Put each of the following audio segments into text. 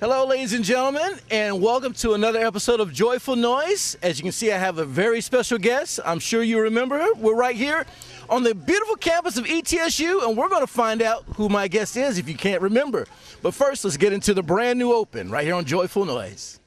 Hello, ladies and gentlemen, and welcome to another episode of Joyful Noise. As you can see, I have a very special guest. I'm sure you remember her. We're right here on the beautiful campus of ETSU, and we're going to find out who my guest is if you can't remember. But first, let's get into the brand new open right here on Joyful Noise.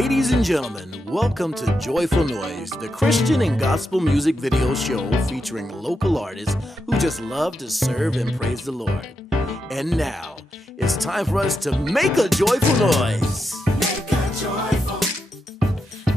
Ladies and gentlemen, welcome to Joyful Noise, the Christian and gospel music video show featuring local artists who just love to serve and praise the Lord. And now, it's time for us to make a joyful noise. Make a joyful,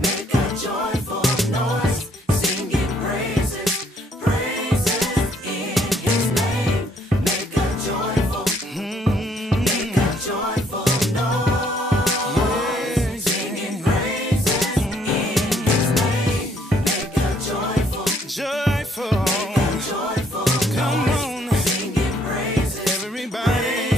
make a joyful noise,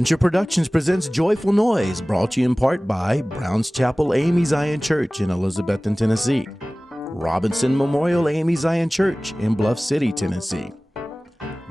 Venture Productions presents Joyful Noise, brought to you in part by Browns Chapel AME Zion Church in Elizabethton, Tennessee, Robinson Memorial AME Zion Church in Bluff City, Tennessee,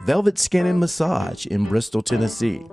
Velvet Skin and Massage in Bristol, Tennessee,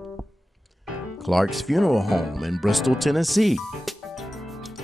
Clark's Funeral Home in Bristol, Tennessee,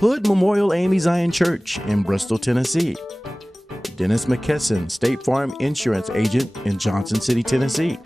Hood Memorial AME Zion Church in Bristol, Tennessee, Dennis McKesson, State Farm Insurance Agent in Johnson City, Tennessee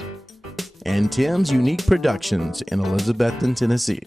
and Tim's Unique Productions in Elizabethton, Tennessee.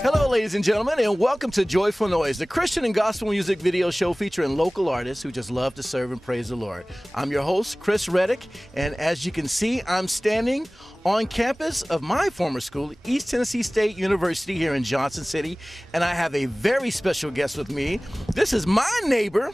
Hello, ladies and gentlemen, and welcome to Joyful Noise, the Christian and gospel music video show featuring local artists who just love to serve and praise the Lord. I'm your host, Chris Reddick, and as you can see, I'm standing on campus of my former school, East Tennessee State University here in Johnson City, and I have a very special guest with me. This is my neighbor,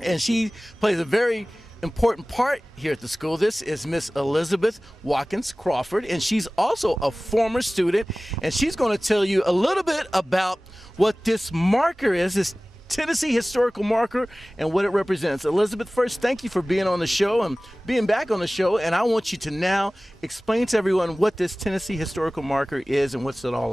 and she plays a very important part here at the school. This is Miss Elizabeth Watkins Crawford, and she's also a former student, and she's going to tell you a little bit about what this marker is, this Tennessee historical marker, and what it represents. Elizabeth, first, thank you for being on the show and being back on the show, and I want you to now explain to everyone what this Tennessee historical marker is and what's it all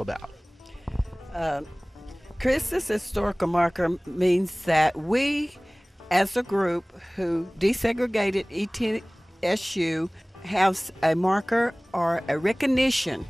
about. Uh, Chris, this historical marker means that we, as a group who desegregated ETSU, have a marker or a recognition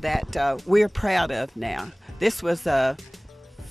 that uh, we're proud of now. This was a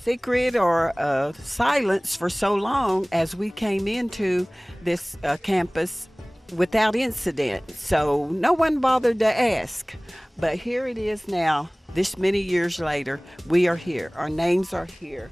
secret or a silence for so long as we came into this uh, campus without incident. So no one bothered to ask. But here it is now, this many years later, we are here. Our names are here.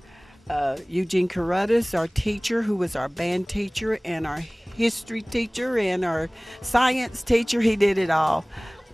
Uh, Eugene Carruthers, our teacher, who was our band teacher and our history teacher and our science teacher, he did it all,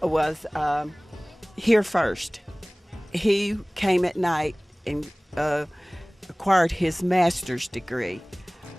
was um, here first. He came at night and uh, acquired his master's degree.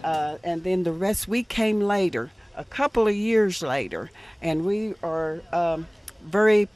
Uh, and then the rest, we came later, a couple of years later, and we are um, very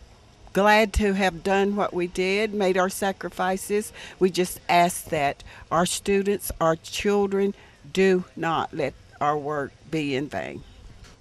glad to have done what we did, made our sacrifices. We just ask that our students, our children, do not let our work be in vain.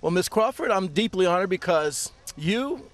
Well, Miss Crawford, I'm deeply honored because you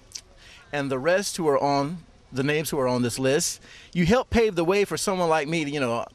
and the rest who are on the names who are on this list, you helped pave the way for someone like me. You know,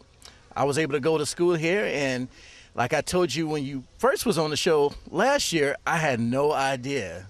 I was able to go to school here, and like I told you when you first was on the show last year, I had no idea,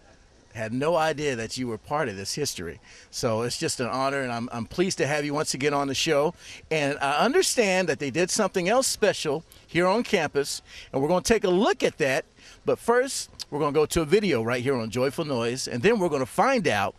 had no idea that you were part of this history. So it's just an honor, and I'm, I'm pleased to have you once again on the show. And I understand that they did something else special here on campus, and we're going to take a look at that. But first, we're going to go to a video right here on Joyful Noise, and then we're going to find out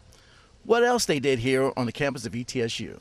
what else they did here on the campus of ETSU.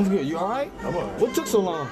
I'm good. You all right? I'm alright. What took so long?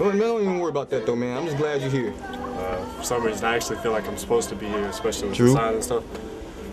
Man, don't even worry about that, though, man. I'm just glad you're here. Uh, for some reason, I actually feel like I'm supposed to be here, especially with True. the sign and stuff.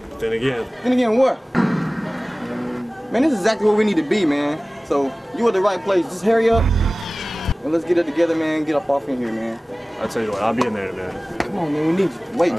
But then again, Then again, what? Man, this is exactly where we need to be, man. So, you at the right place. Just hurry up. And let's get it together, man. Get up off in here, man. I'll tell you what, I'll be in there today. Come on, man. We need you. Wait.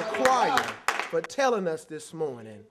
The choir for telling us this morning.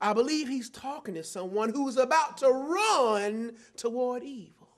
I believe he's talking to someone who's about to run toward evil.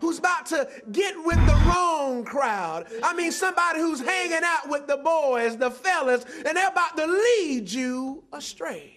Who's about to get with the wrong crowd. I mean, somebody who's hanging out with the boys, the fellas, and they're about to lead you astray.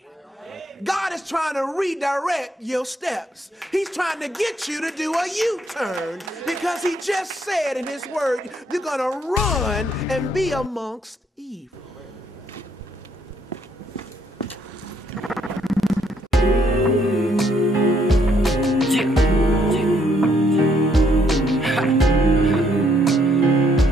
God is trying to redirect your steps. He's trying to get you to do a U turn because He just said in His word, you're going to run and be amongst evil.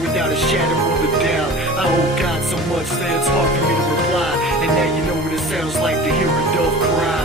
Without a shadow of a doubt. I owe God so much that it's hard for me to reply. And now you know what it sounds like to hear a dove cry.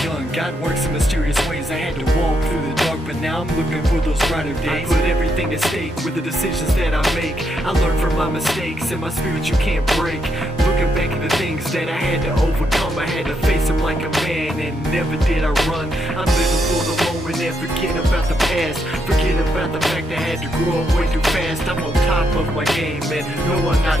young. God works in mysterious ways. I had to walk through the dark, but now I'm looking for those brighter days. I put everything at stake with the decisions that I make. I learn from my mistakes, and my spirit you can't break. Looking back at the things that I had to overcome, I had to face them like a man, and never did I run. I'm living for the moment and forget about the past. Forget about the fact that I had to grow up way too fast. I'm on top of my game, and no, I'm not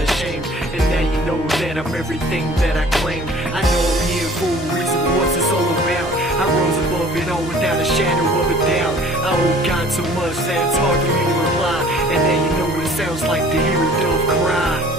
ashamed. And now you know that I'm everything that I claim. I know I'm here for a reason. What's it all without a shadow of a doubt. I owe God so much that it's hard for me to reply. And now you know what it sounds like to hear a dove cry.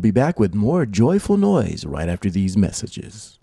We'll be back with more joyful noise right after these messages.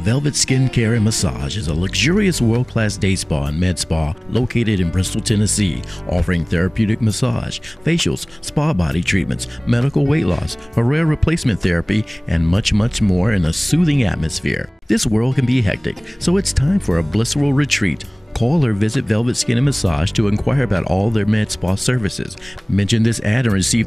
Velvet Skincare and Massage is a luxurious world class day spa and med spa located in Bristol, Tennessee, offering therapeutic massage, facials, spa body treatments, medical weight loss, hair replacement therapy, and much, much more in a soothing atmosphere. This world can be hectic, so it's time for a blissful retreat. Call or visit Velvet Skin and Massage to inquire about all their med spa services. Mention this ad and receive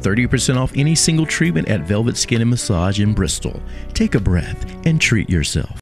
30% off any single treatment at Velvet Skin and Massage in Bristol. Take a breath and treat yourself.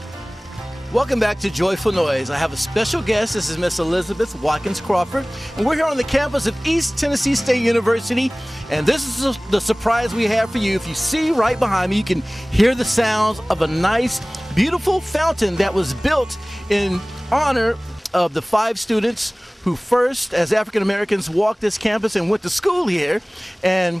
Welcome back to Joyful Noise. I have a special guest. This is Miss Elizabeth Watkins Crawford, and we're here on the campus of East Tennessee State University. And this is the surprise we have for you. If you see right behind me, you can hear the sounds of a nice, beautiful fountain that was built in honor of the five students who first, as African Americans, walked this campus and went to school here. And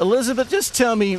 Elizabeth, just tell me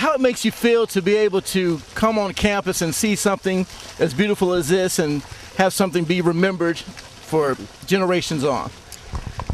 how it makes you feel to be able to come on campus and see something as beautiful as this and have something be remembered for generations on.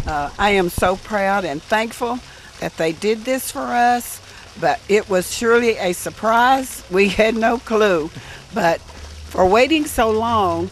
Uh, I am so proud and thankful that they did this for us, but it was surely a surprise. We had no clue. But for waiting so long,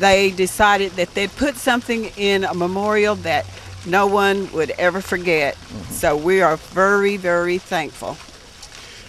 they decided that they'd put something in a memorial that no one would ever forget. So we are very, very thankful.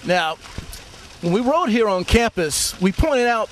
Now, when we rode here on campus, we pointed out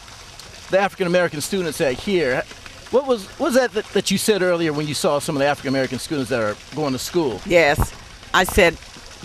the African American students that are here. What was what was that, that that you said earlier when you saw some of the African American students that are going to school? Yes, I said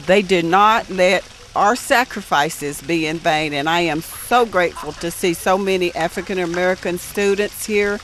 they did not let our sacrifices be in vain, and I am so grateful to see so many African American students here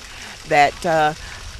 that uh,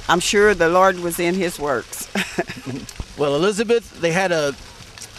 I'm sure the Lord was in His works. Well, Elizabeth, they had a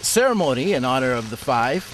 ceremony in honor of the five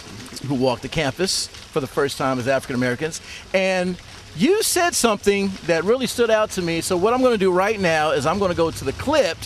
who walked the campus for the first time as African Americans. And you said something that really stood out to me. So, what I'm going to do right now is I'm going to go to the clip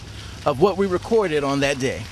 of what we recorded on that day.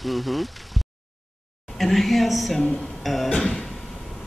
And I have some uh,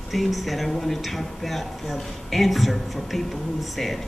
things that I want to talk about for answer for people who said,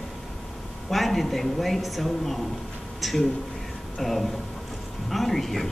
why did they wait so long to um, honor you?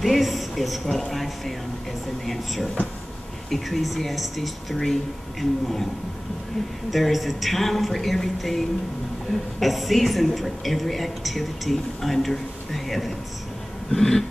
This is what I found as an answer. Ecclesiastes 3 and 1. There is a time for everything, a season for every activity under the heavens.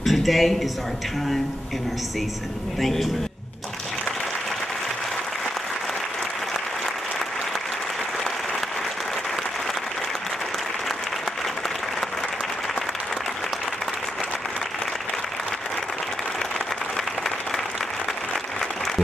Today is our time and our season. Thank you.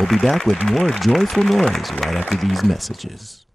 We'll be back with more joyful noise right after these messages.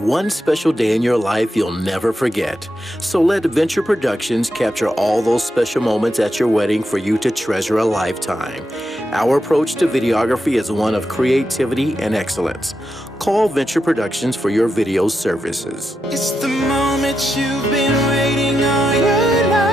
One special day in your life you'll never forget. So let Venture Productions capture all those special moments at your wedding for you to treasure a lifetime. Our approach to videography is one of creativity and excellence. Call Venture Productions for your video services. It's the moment you've been waiting all your life.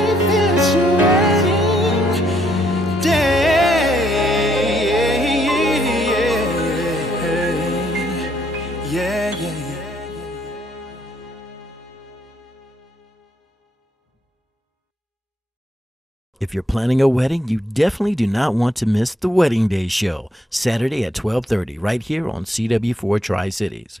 If you're planning a wedding, you definitely do not want to miss the Wedding Day show, Saturday at 12:30 right here on CW4 Tri-Cities.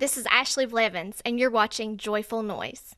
This is Ashley Blevins, and you're watching Joyful Noise.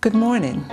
Good morning.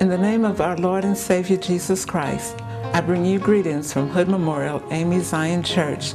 In the name of our Lord and Savior Jesus Christ, I bring you greetings from Hood Memorial AME Zion Church,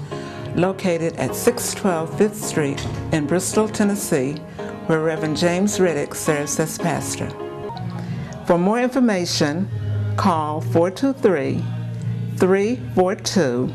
located at 612 Fifth Street in Bristol, Tennessee, where Reverend James Riddick serves as pastor. For more information, call 423 342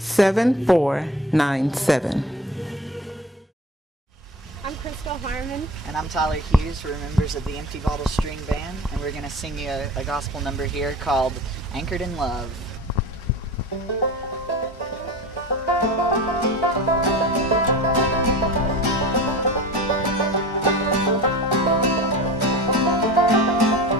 7497. I'm Krystal Harmon. And I'm Tyler Hughes. We're members of the Empty Bottle String Band, and we're going to sing you a, a gospel number here called Anchored in Love.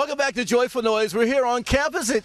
Welcome back to Joyful Noise. We're here on campus at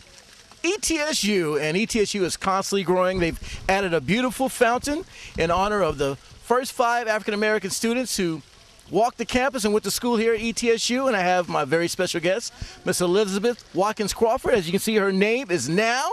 ETSU, and ETSU is constantly growing. They've added a beautiful fountain in honor of the first five African American students who walked the campus and went to school here at ETSU. And I have my very special guest, Miss Elizabeth Watkins Crawford. As you can see, her name is now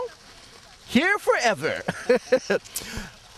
here forever.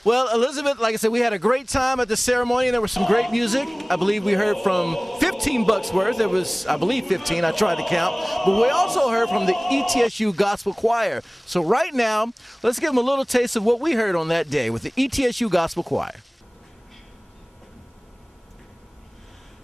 well, Elizabeth, like I said, we had a great time at the ceremony. and There was some great music. I believe we heard from 15 bucks worth. There was, I believe, 15. I tried to count. But we also heard from the ETSU Gospel Choir. So right now, let's give them a little taste of what we heard on that day with the ETSU Gospel Choir.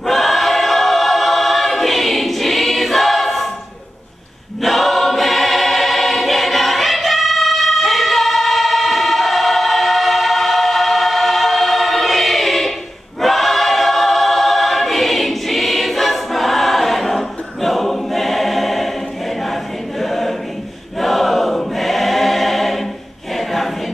King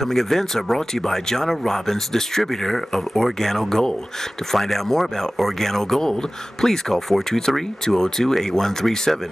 upcoming events are brought to you by Jonna Robbins, distributor of Organo Gold. To find out more about Organo Gold, please call 423 202 8137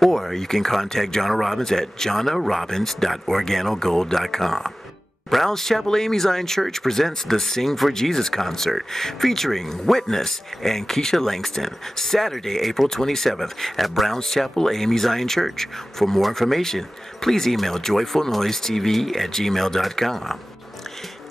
or you can contact Jonna Robbins at jonnarobbins.organogold.com. Browns Chapel AME Zion Church presents the Sing for Jesus concert featuring Witness and Keisha Langston Saturday, April 27th at Browns Chapel AME Zion Church. For more information, please email joyfulnoisetv at gmail.com.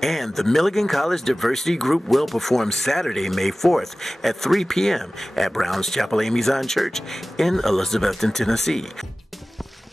And the Milligan College Diversity Group will perform Saturday, May 4th at 3 p.m. at Browns Chapel AME Zion Church in Elizabethton, Tennessee.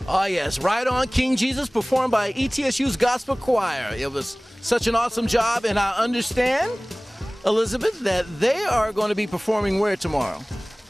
Oh, yes, Right on King Jesus, performed by ETSU's Gospel Choir. It was such an awesome job, and I understand, Elizabeth, that they are going to be performing where tomorrow?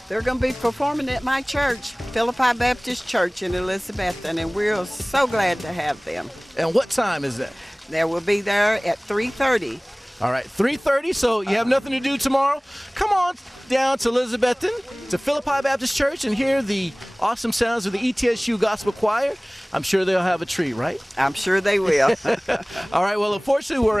They're going to be performing at my church, Philippi Baptist Church in Elizabethton, and we're so glad to have them. And what time is that? They will be there at 3:30. All right, 3:30. So you have uh-huh. nothing to do tomorrow. Come on down to Elizabethton, to Philippi Baptist Church, and hear the awesome sounds of the ETSU Gospel Choir. I'm sure they'll have a treat, right? I'm sure they will. All right. Well, unfortunately, we're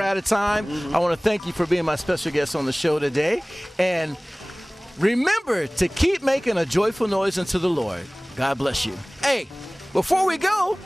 out of time. Mm-hmm. I want to thank you for being my special guest on the show today, and remember to keep making a joyful noise unto the Lord. God bless you. Hey, before we go.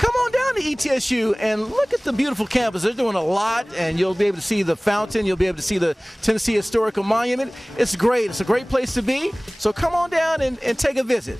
Come on down to ETSU and look at the beautiful campus. They're doing a lot, and you'll be able to see the fountain. You'll be able to see the Tennessee Historical Monument. It's great. It's a great place to be. So come on down and, and take a visit.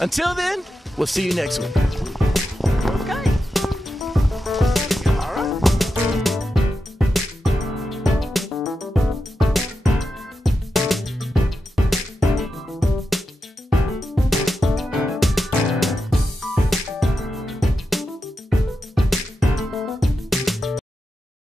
Until then, we'll see you next week.